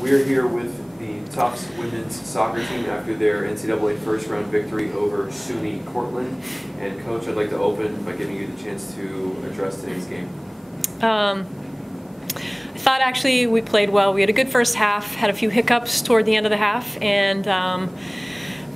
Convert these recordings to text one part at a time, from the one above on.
We're here with the Tufts women's soccer team after their NCAA first round victory over SUNY Cortland. And coach, I'd like to open by giving you the chance to address today's game. Um, I thought actually we played well. We had a good first half, had a few hiccups toward the end of the half, and um,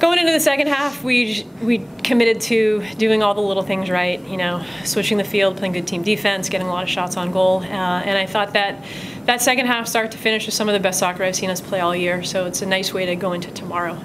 going into the second half, we we committed to doing all the little things right. You know, switching the field, playing good team defense, getting a lot of shots on goal, uh, and I thought that that second half, start to finish, was some of the best soccer I've seen us play all year. So it's a nice way to go into tomorrow.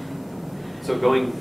So going,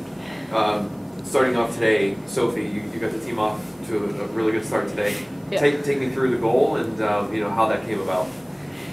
um, starting off today, Sophie, you, you got the team off to a really good start today. Yeah. Take take me through the goal and um, you know how that came about.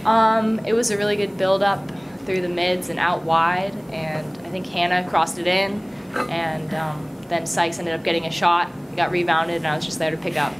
Um, it was a really good build up through the mids and out wide, and I think Hannah crossed it in, and um, then Sykes ended up getting a shot. He got rebounded, and I was just there to pick up.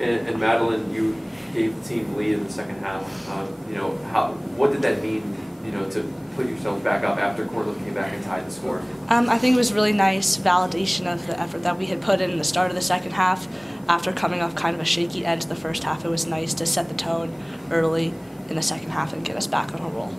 And, and Madeline, you gave the team lead in the second half. Um, you know how what did that mean? You know to put yourselves back up after Cortland came back and tied the score. Um, I think it was really nice validation of the effort that we had put in in the start of the second half. After coming off kind of a shaky end to the first half, it was nice to set the tone early in the second half and get us back on a roll.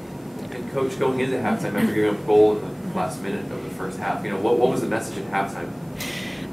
And coach, going into halftime after giving up a goal in the last minute of the first half, you know what what was the message at halftime?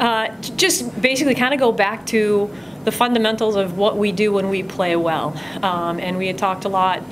Uh, just basically kind of go back to the fundamentals of what we do when we play well. Um, and we had talked a lot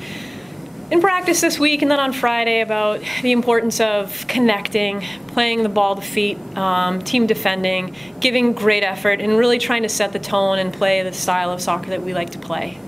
in practice this week and then on Friday about the importance of connecting, playing the ball to feet, um, team defending, giving great effort, and really trying to set the tone and play the style of soccer that we like to play.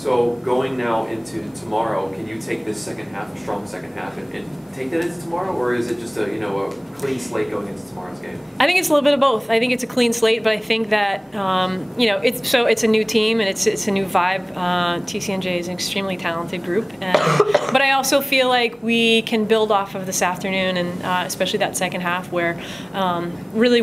So going now into tomorrow, can you take this second half, strong second half, and, and take that into tomorrow, or is it just a you know a clean slate going into tomorrow's game? I think it's a little bit of both. I think it's a clean slate, but I think that um, you know it's so it's a new team and it's it's a new vibe. Uh, TCNJ is an extremely talented group, and, but I also feel like we can build off of this afternoon and uh, especially that second half where um, really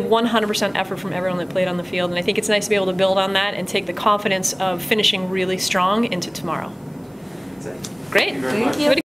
100% effort from everyone that played on the field, and I think it's nice to be able to build on that and take the confidence of finishing really strong into tomorrow. Great. Thank you very Thank much. you.